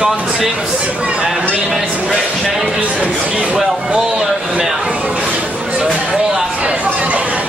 tips and really made some great changes and skied well all over the mountain. So all aspects.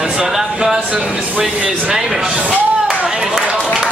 And so that person this week is Hamish. Hamish, well done.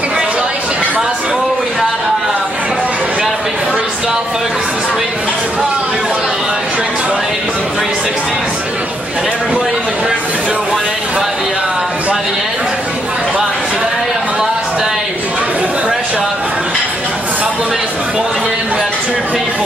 Congratulations. Last of all, we had uh, we had a big freestyle focus this week.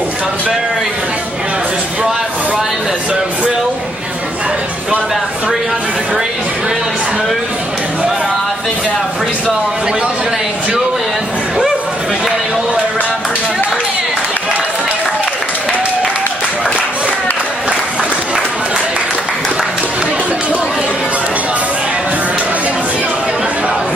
Will come very, just right, right in there. So Will got about 300 degrees, really smooth. But uh, I think our freestyle of the week is going to endure.